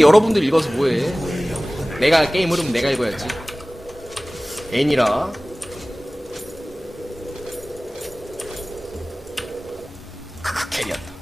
여러분들 읽어서 뭐해? 내가 게임 흐름 내가 읽어야지. 애니라. 크크 carry한다.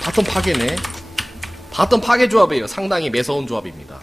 bottom 파괴네. bottom 파괴 조합이에요. 상당히 매서운 조합입니다.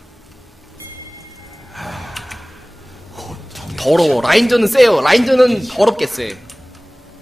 더러워. 라인전은 세요. 라인전은 더럽게 세.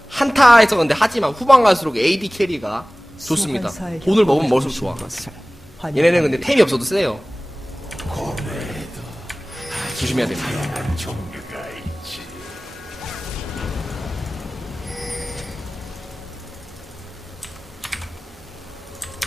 한타에서 근데 하지만 후반 갈수록 AD 캐리가 좋습니다. 돈을 먹으면 먹을수록 좋아. 얘네는 근데 템이 없어도 세요. 조심해야 됩니다.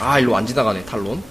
아, 일로 안 지나가네, 탈론.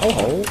어허.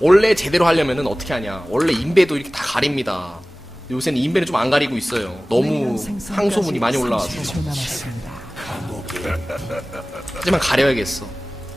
원래 제대로 하려면은 어떻게 하냐. 원래 인베도 이렇게 다 가립니다. 요새는 인베는 좀안 가리고 있어요. 너무 항소문이 많이 올라와서. 하지만 가려야겠어.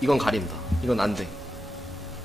이건 가린다. 이건 안 돼.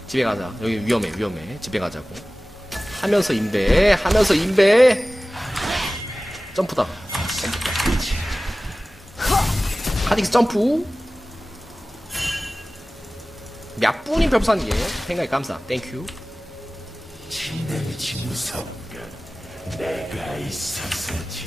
집에 가자. 여기 위험해, 위험해. 집에 가자고. 하면서 인베, 하면서 인베. 점프다. 카직스 점프. 몇 분이 게 생각이 감사. 땡큐.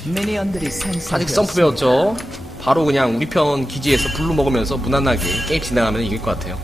미니언들이 생성. 아직 점프 배웠죠. 바로 그냥 우리 편 기지에서 블루 먹으면서 무난하게 게임 진행하면 이길 것 같아요.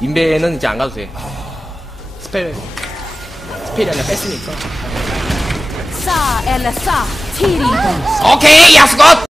인베는 이제 안 가도 돼. 스펠 스펠이 아니라 뺐으니까. 싸 엘라 싸 티리 오케이 야스컷.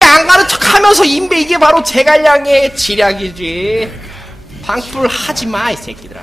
안 가는 척 하면서 인베 이게 바로 제갈량의 지략이지. 방불 하지 마 이 새끼들아.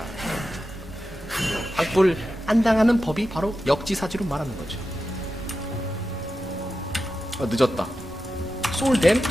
방불 안 당하는 법이 바로 역지사지로 말하는 거죠. 어, 늦었다. 솔댐?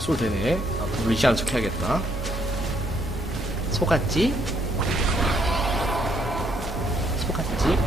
솔되네. 아, 리시하는 척 해야겠다. 속았지? 속았지?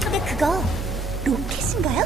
저게 그거 로켓인가요?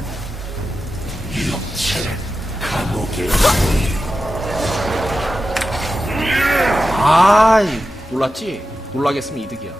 아이, 놀랐지? 놀라겠으면 이득이야.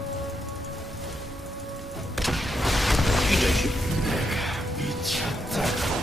이 자식.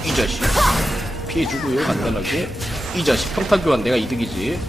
이 자식. 피해주고요, 간단하게. 이 자식, 평타 교환 내가 이득이지.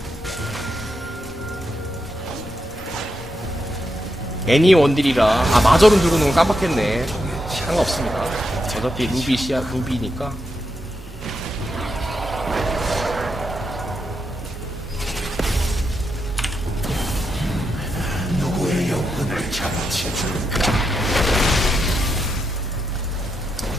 애니 원딜이라, 아, 마저룬 들어오는 건 깜빡했네. 상관없습니다. 어차피 루비 시야, 루비니까.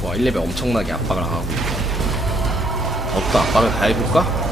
와, 1레벨 엄청나게 압박을 하고 더욱더 압박을 가해볼까?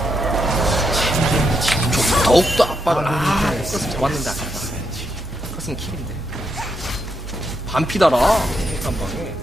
더욱더 압박을 아 끌었으면 잡았는데 아깝다 끌었으면 kill인데. 반피다라 한 방에.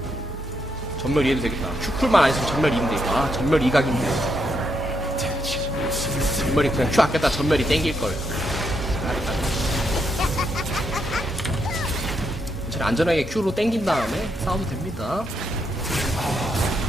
점멸 E해도 되겠다. Q cool만 안 했으면 점멸 E인데 아 점멸 E각인데. 점멸 E 그냥 Q 아꼈다 점멸 E 땡길걸 안전하게 Q로 땡긴 다음에 싸워도 됩니다.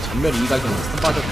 점멸 E각이 stun 빠졌고.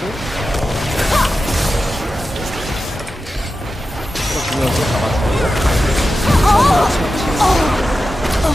주면서 잡아주고.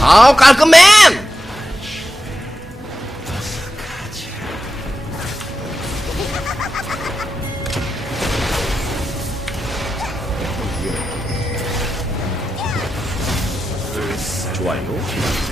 아우 깔끔맨! 좋아요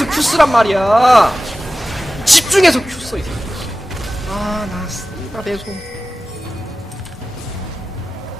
집중해서 큐 쓰란 말이야. 집중해서 큐 써, 이 새끼. 아, 나, 나 배송.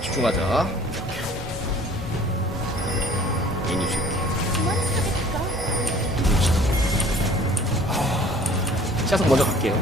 집중하자. 애니 새끼. 시야석 먼저 갈게요.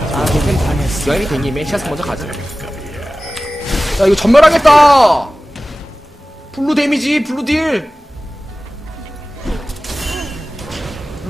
아군이 당했어. 교환이 된 김에 시야석 먼저 가자. 야, 이거 전멸하겠다! full damage, full deal!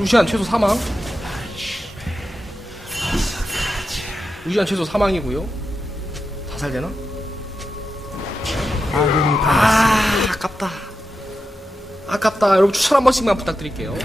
루시안 최소 사망. 루시안 최소 사망이고요. 자살되나? 아군이 아, 아깝다. 아깝다. 여러분 추천 한 번씩만 부탁드릴게요.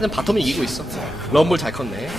근데 bottom이 이기고 있어. 럼블 잘 컸네.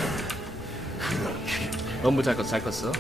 럼블 잘 컸어 잘 컸어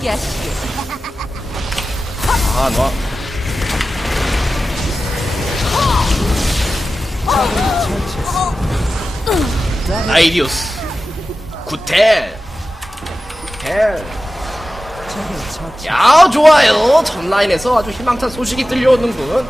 함께하시길. 아너. 아이디오스. 굿텔. 텔 적의 처치. 야 좋아요. 전 라인에서 아주 희망찬 소식이 들려오는군.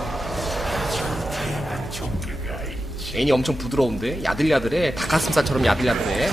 애니 엄청 부드러운데? 야들야들해. 닭가슴살처럼 야들야들해. 어,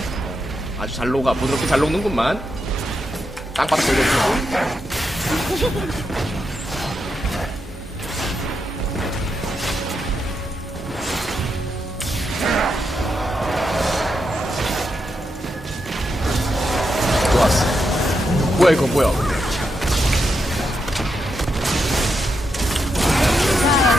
아주 잘 녹아. 부드럽게 잘 녹는구만 땅바닥 걸렸어 좋았어 뭐야 이거 뭐야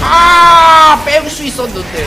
아, 뺄수 있었는데.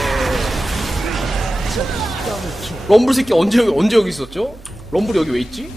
럼블 새끼 언제 언제 여기 있었죠? 럼블이 여기 왜 있지?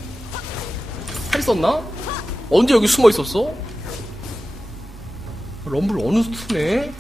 팔 썼나? 언제 여기 숨어 있었어? 럼블 어느 스투네?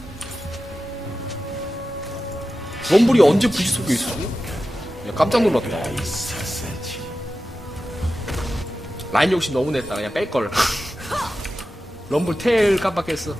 럼블이 언제 부지 속에 있어? 야, 깜짝 놀랐다. 라인 욕심 너무 냈다. 그냥 뺄 걸. 럼블 테일 깜빡했어.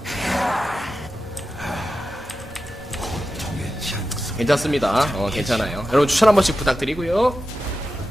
괜찮습니다. 어, 괜찮아요. 여러분 추천 한 번씩 부탁드리고요.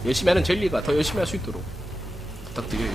열심히 하는 젤리가 더 열심히 할 수 있도록 부탁드려요.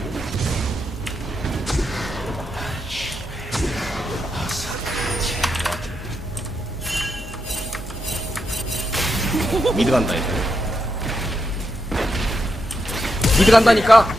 미드 간다 이제. 미드 간다니까.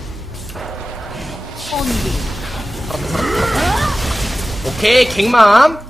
오케이 갱맘.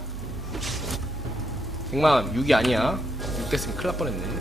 갱맘 6이 아니야. 6 됐으면 큰일 날 뻔했네.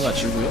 핑아 지우고요.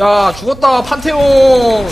야 죽었다 판테온.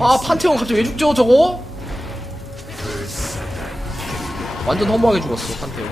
아 판테온 갑자기 왜 죽죠 저거? 완전 허무하게 죽었어 판테온.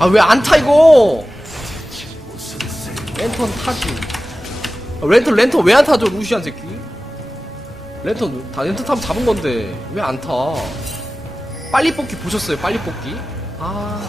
아 왜 안 타 이거? 랜턴 타지. 아, 랜턴 랜턴 왜 안 타죠 루시안 새끼? 랜턴 다 랜턴 타면 잡은 건데 왜 안 타? 빨리 뽑기 보셨어요? 빨리 뽑기? 아.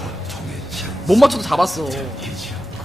못 맞춰도 잡았어.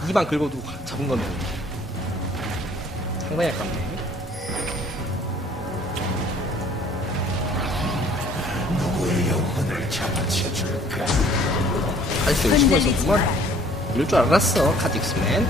E만 긁어도 잡은 건데. 상당히 아깝네. 카직스 열심히 했었구만. 이럴 줄 알았어, 카직스맨.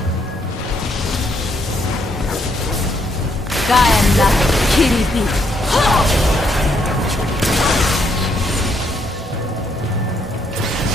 가엔나 킬비.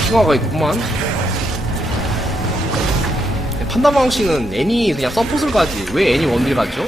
핑화가 있구만. 판다방 씨는 애니 그냥 서폿을 가지. 왜 애니 원딜 가죠?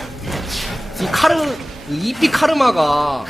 이 카르, 이 이피 카르마가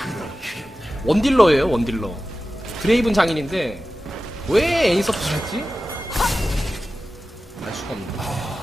원딜러예요, 원딜러. 드레이븐 장인인데, 왜 애니 서폿을 했지? 알 수가 없네.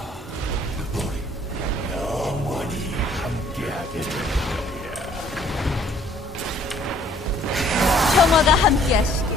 평화가 함께하시길.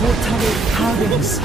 포탑을 파괴했어.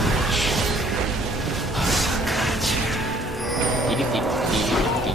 띠리띠, 띠리띠.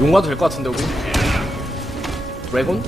용 가도 될 것 같은데, 우리? 드래곤?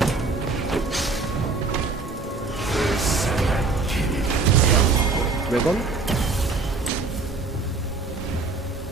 드래곤?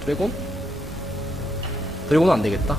드래곤? 드래곤은 안 되겠다.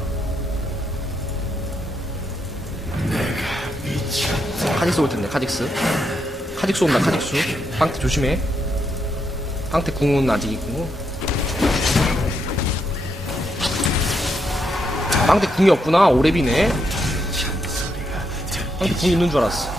카직스 올 텐데, 카직스. 카직스 온다, 카직스. 빵태 조심해. 빵태 궁은 아직 있고. 빵태 궁이 없구나. 오렙이네. 빵태 궁 있는 줄 알았어.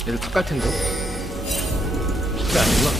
얘들 탑 갈 텐데. 그게 아니구나.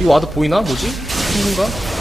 이 ward 보이나? 뭐지? 힘든가?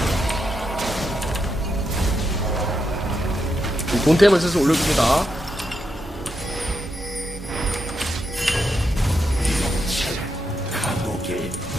돈템을 슬슬 올려줍니다.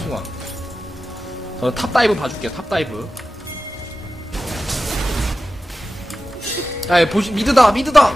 숭아. 저는 탑다이브 봐줄게요, 탑다이브. 야, 보시, 미드다, 미드다!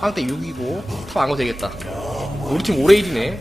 항대 6이고, 탑 안고 되겠다. 우리 팀 중.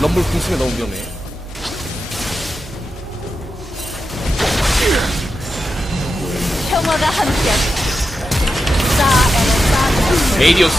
럼블 궁 쓰면 너무 위험해. adiós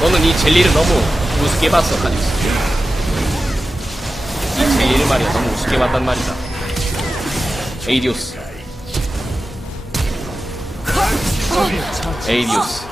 너는 이 젤리를 너무 우습게 봤어 있어 이 젤리를 말이야 너무 우습게 봤단 말이다. adiós. adiós.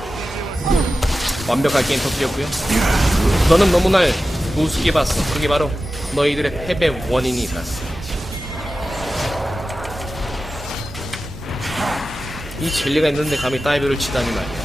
완벽한 게임 터뜨렸고요. 너는 너무 날 우습게 봤어. 그게 바로 너희들의 패배 원인이다 이 젤리가 있는데 감히 다이브를 치다니 말이야.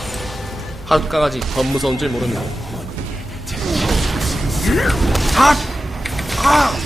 하룻강아지 더 무서운 줄 모르는 아! 아!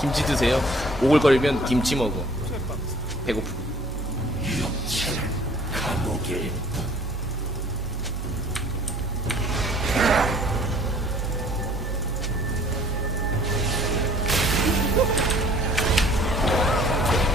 김치 드세요. 오글거리면 김치 먹어. 배고프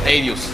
에이디오스.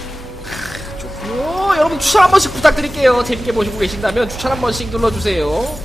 좋고요 여러분 추천 한 번씩 부탁드릴게요. 재밌게 보시고 계신다면 추천 한 번씩 눌러주세요.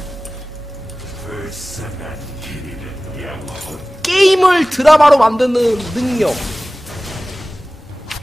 게임을 드라마로 만드는 능력.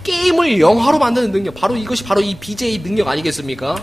게임을 영화로 만드는 능력. 바로 이것이 바로 이 BJ 능력 아니겠습니까?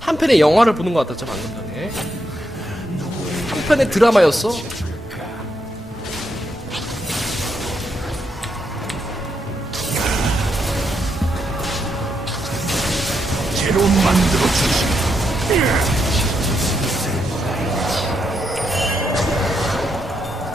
한 편의 영화를 보는 것 같았죠 방금 전에. 한 편의 드라마였어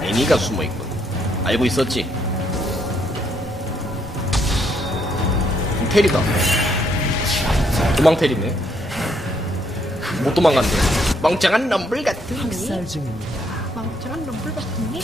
애니가 숨어있군. 알고 있었지? 테리다. 도망테리네. 못 도망간대. 멍청한 럼블 같은 중입니다. 멍청한 럼블 같은 니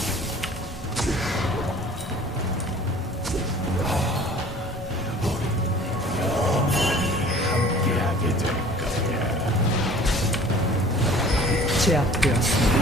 제압되었습니다.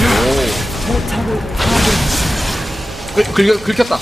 오 포탑을 파괴했습니다. 긁, 긁, 긁혔다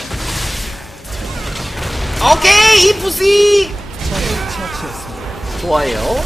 오케이 이쁘시 적을 처치했습니다. 좋아요.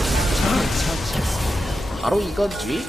바로 이거지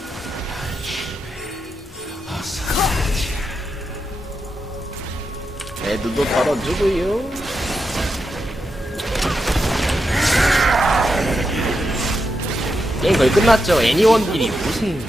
애들도 덜어주고요 게임 거의 끝났죠. 애니원들이 무슨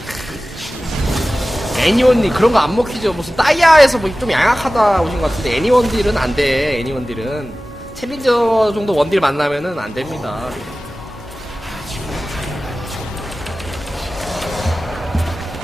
애니원이 그런 거 안 먹히죠. 무슨 따이아에서 뭐 좀 양악하다 오신 것 같은데 애니원딜은 안 돼. 애니원딜은 챌린저 정도 원딜 만나면은 안 됩니다.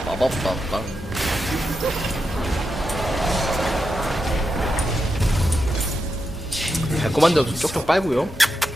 빠바빠빠. 달콤한 점수 쪽쪽 빨고요.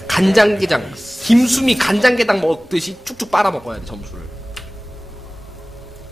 간장게장 김수미 간장게장 먹듯이 쭉쭉 빨아 먹어야 돼 점수를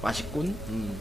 맛있군 음.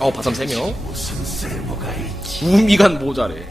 어 바삼 3명 우미간 모자래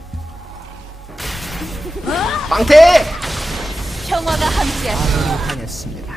빵태 평화가 함께하시길. 당했습니다.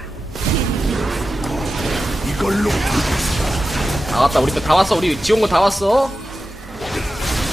다 왔다 우리 다 왔어 우리 지원군 다 왔어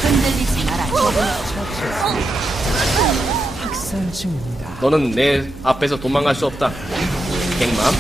흔들리지 마라. 학살 중입니다. 너는 내 앞에서 도망갈 수 없다 갱맘.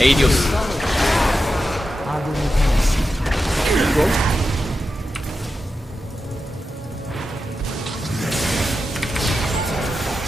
에이디오스 당했습니다.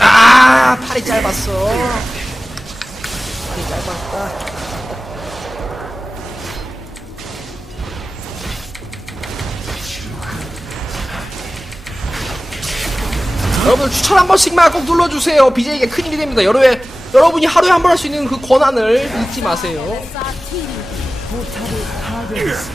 아 팔이 짧았어 팔이 짧았다 여러분 추천 한 번씩만 꼭 눌러주세요 BJ에게 큰 일이 됩니다 여러분, 여러분이 하루에 한 번 할 수 있는 그 권한을 잊지 마세요.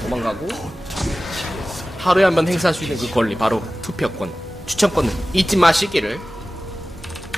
도망가고 하루에 한 번 행사할 수 있는 그 권리 바로 투표권 추천권을 잊지 마시기를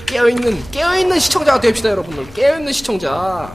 깨어있는 깨어있는 시청자가 됩시다 여러분들 깨어있는 시청자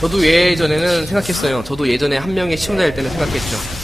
저도 예전에는 생각했어요. 저도 예전에 한 명의 시청자일 때는 생각했죠.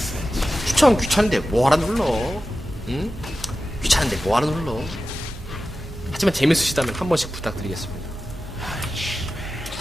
추천 귀찮은데 뭐하라 눌러? 응? 귀찮은데 뭐하라 눌러? 하지만 재밌으시다면 한 번씩 부탁드리겠습니다.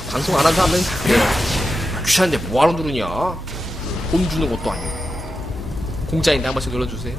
방송 안 한 사람은 네. 귀찮은데 뭐하러 누르냐? 돈 주는 것도 아니고 공짜인데 한 번씩 눌러주세요.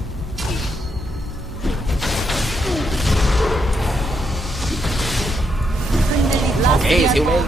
오케이 세우맨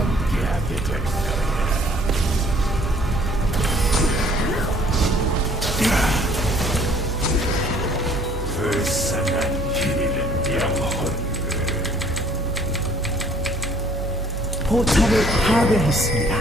포탑을 파괴했습니다.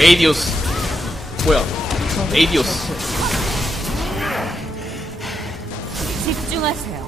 adiós 뭐야 adiós 집중하세요.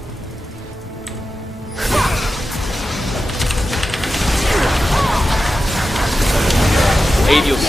adiós.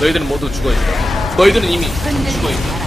너희들은 모두 죽어있다 너희들은 이미 죽어있다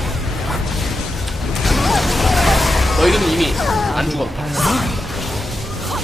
너희들은 이미 안 죽었다.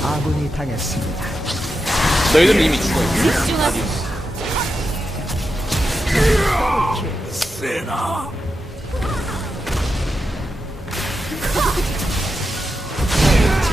아군이 당했습니다. 너희들은 이미 죽어있다 집중하세요.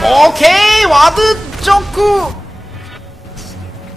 오케이 ward 점프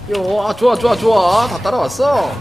요, 아, 좋아, 좋아, 좋아. 다 따라왔어.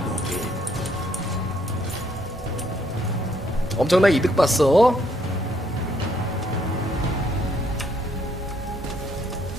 엄청나게 이득 봤어.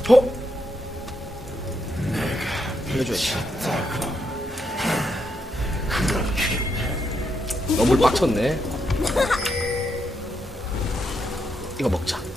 어? 알려줘야지. 너무 빡쳤네. 이거 먹자.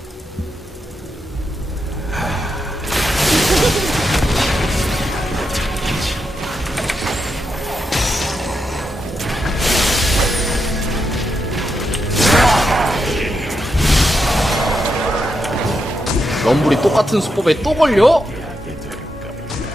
럼블이 똑같은 수법에 또 걸려?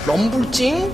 럼블찡?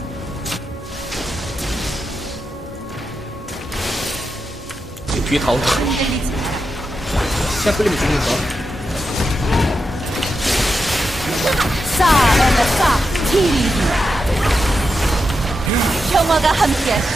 얘 뒤에 다 온다. 시간 끌리면 죽는다. 싸, 엔더 싸, 티리디. 평화가 함께하시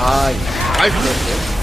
아, 빨리 죽였네.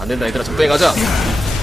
안 된다, 얘들아. 적당히 가자.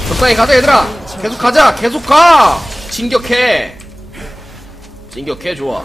적당히 가자, 얘들아. 계속 가자. 계속 가. 진격해. 진격해, 좋아.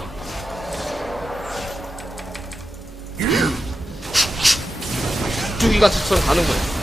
쭉이같이처럼 가는 거야.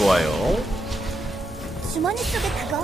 좋아요. 주머니 속에 그거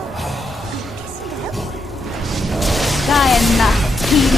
로켓인가요? 가엔나, 티리디.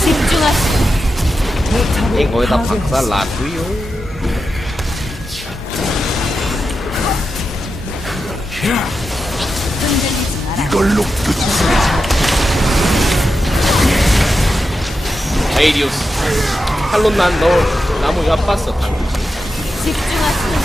집중하세요. 잉 거기다 박살 났구요. 흔들리지 마라. 이걸로 에이디오스 칼론 난너 나무 얕봤어 집중하세요.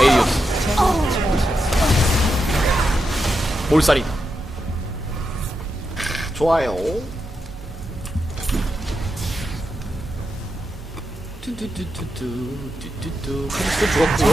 에이디오스 몰살이다 좋아요. 뚜뚜뚜뚜뚜 뚜뚜뚜 크리스도 죽었고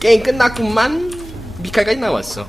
게임 끝났구만. 미칼까지 나왔어.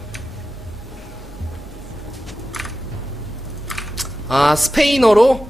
아 스페인어로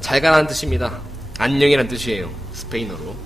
잘 가라는 뜻입니다 안녕이란 뜻이에요 스페인어로.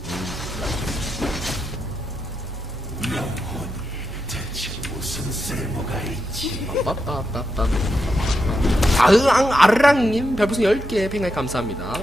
아으앙 아르랑님 별풍선 10개 팽가이 감사합니다.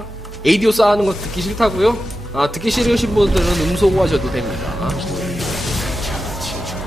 adiós 하는 거 듣기 싫다고요? 아 듣기 싫으신 분들은 음소거 하셔도 됩니다.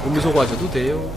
음소거 하셔도 돼요.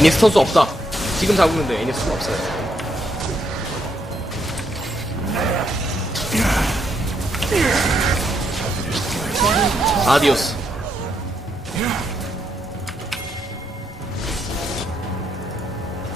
애니스 선수 없다. 지금 잡으면 돼. 애니스 선수 없어요. 아디오스.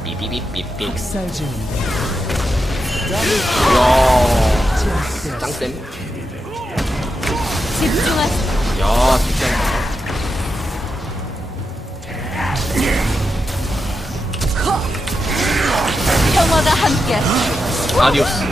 삐삐삐삐삐. 학살 중인데 이야. 짱쌤. 집중하세요. 야, 진짜. 평화가 함께하시오. 아디오스.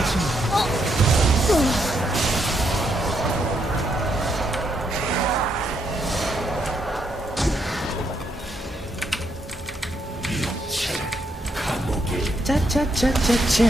짜짜짜짜짜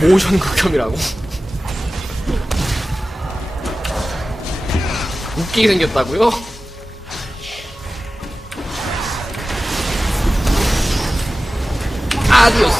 모션 극혐이라고 웃기게 생겼다고요? 아디오스.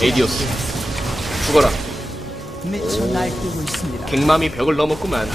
에이디오스 죽어라. 갱맘이 벽을 넘었구만.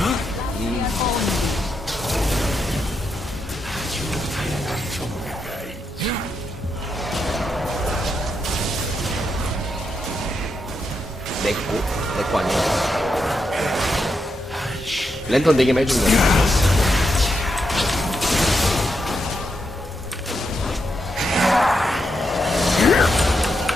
내꺼 내꺼 아니야 랜턴 4개만 해준 거야.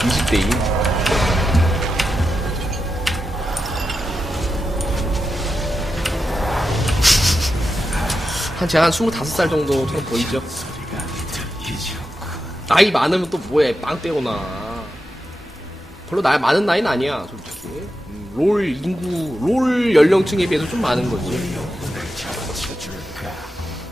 (20대 2) 한 제가 한 25살 정도 좀 보이죠? 나이 많으면 또 뭐해. 빵 빼거나. 별로 나이 많은 나이는 아니야 솔직히. 음, 롤 인구 롤 연령층에 비해서 좀 많은 거지.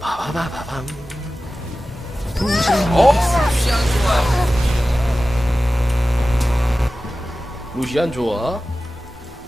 바바바바밤. 어? 루시안 좋아.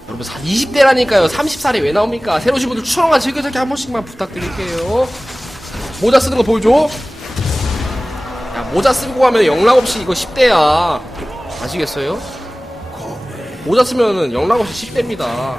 여러분 20대라니까요. 30살이 왜 나옵니까? 새로 오신 분들 추천과 즐겨찾기 한 번씩만 부탁드릴게요. 모자 쓰는 거 보여줘. 야 모자 쓰고 가면 영락 없이 이거 10대야. 아시겠어요? 모자 쓰면은 영락 없이 10대입니다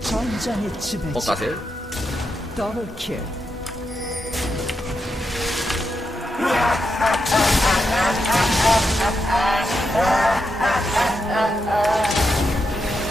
전장의 지배자 어따세 더블킬.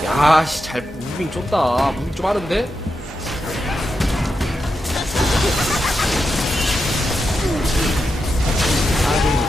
야 씨 잘 moving 좋다 moving 좀 하는데?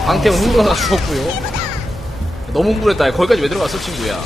방태훈 흥분하다 죽었고요 너무 흥분했다 거기까지 왜 들어갔어 친구야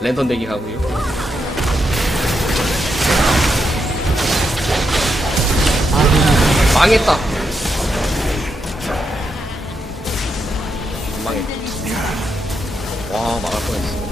랜턴 대기 가고요 망했다. 망했다. 와, 망할 뻔했어.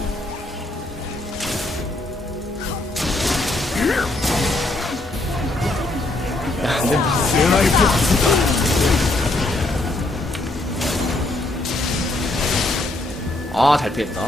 아, 잘 피했다.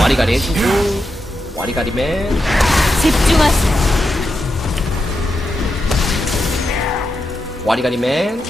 와리가리 해주고, 와리가리맨. 집중하세요. 와리가리맨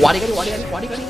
와리가리 와리가리 와리가리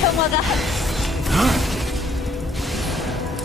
평화가 함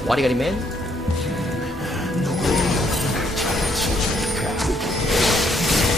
와리가리맨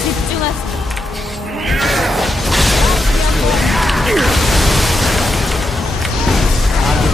집중하세요.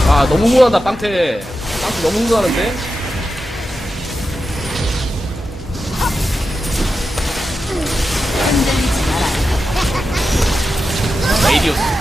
아 너무 흥분한다 빵태 빵태 너무 마라. 레이디오스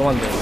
유용한데 이거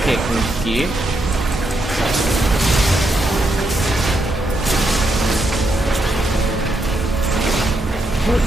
오케이 공기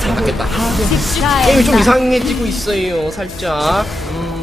낫겠다 집중. 게임이 좀 이상해지고 있어요 살짝. 음.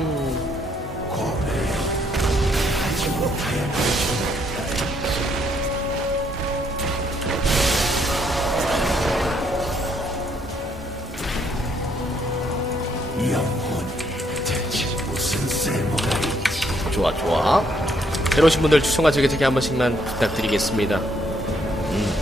새로 오신 분들 추천과 즐겨찾기 한 번씩만 부탁드리겠습니다. 음.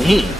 음.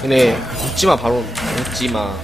근데 묻지마 바로 묻지마.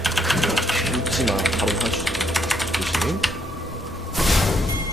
묻지마 바로 할 수, 조심.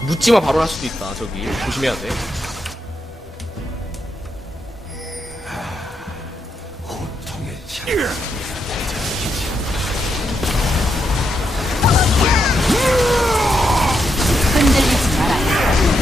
묻지마 바로 할 수도 있다 저기. 조심해야 돼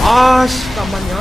아씨. 함께.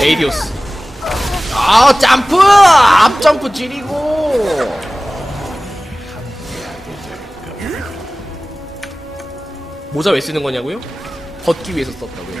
에이디오스. 아 점프! 앞 점프 찌리고 모자 왜 쓰는 거냐고요? 벗기 위해서 썼다고요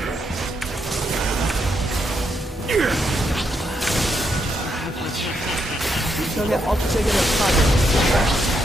적의 업체계를 파괴.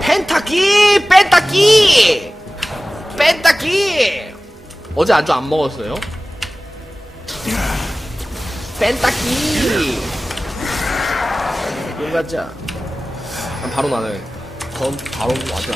펜타키 펜타키 펜타키 어제 안주 안 먹었어요? 펜타키 이거 가자 난 바로 나는 그럼 바로 와드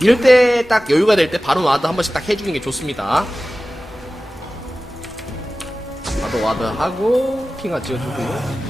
이럴 때 딱 여유가 될 때 바로 와드 한 번씩 딱 해주는 게 좋습니다 와드 와드 하고 핑 하나 찍어주고요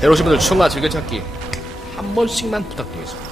내려오신 분들 추천과 즐겨찾기 한 번씩만 부탁드리겠습니다.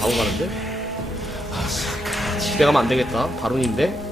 바로 가는데? 집에 가면 안 되겠다. 바론인데?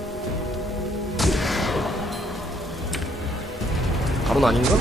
바론 아닌가?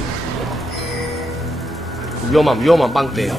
위험한, 위험한 빵대.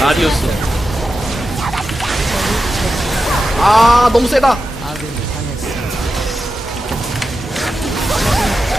라디오스. 아, 너무 세다.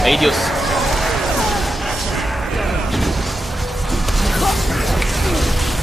에이디오스.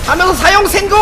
하면서 사용 생고!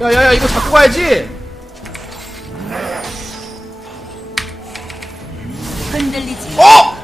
야야야 이거 잡고 가야지 흔들리지. 어!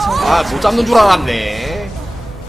아 못 잡는 줄 알았네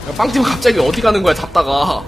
야, 빵팀 갑자기 어디 가는 거야 잡다가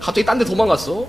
갑자기 딴 데 도망갔어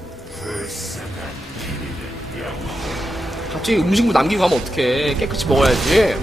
갑자기 음식물 남기고 가면 어떡해 깨끗이 먹어야지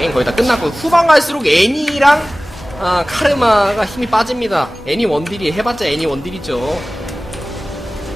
게임 거의 다 끝났고 후반 갈수록 애니랑 아, 카르마가 힘이 빠집니다. 애니 원딜이 해봤자 애니 원딜이죠.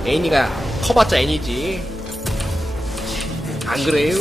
애니가 커봤자 애니지. 안 그래요?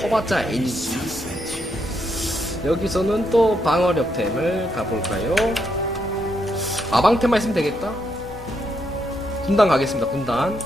커봤자 애니지. 여기서는 또 방어력템을 가볼까요? 아방템만 있으면 되겠다. 군단 가겠습니다. 군단.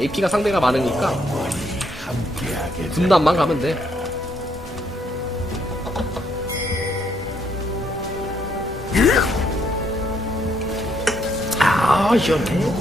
AP가 상대가 많으니까 군단만 가면 돼. 아, 시원해.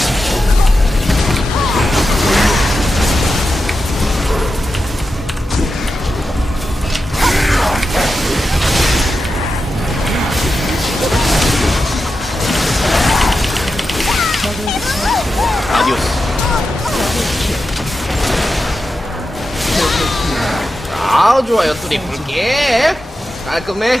아, 좋아요. 뚜리 볼게. 깔끔해.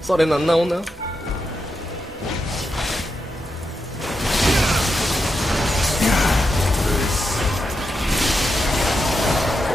썰엔 안 나오나?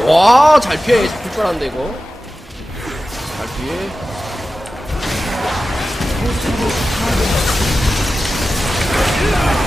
와, 잘 피해. 알았는데, 이거. 잘 피해.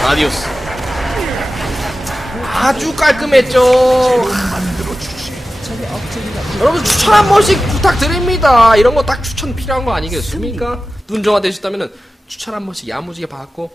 아디오스. 아주 깔끔했죠. 여러분 추천 한 번씩 부탁드립니다. 이런 거 딱 추천 필요한 거 아니겠습니까? 눈정화 되셨다면 추천 한 번씩 야무지게 받고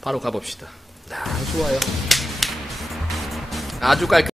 바로 가봅시다. 아, 좋아요. 아주 깔끔.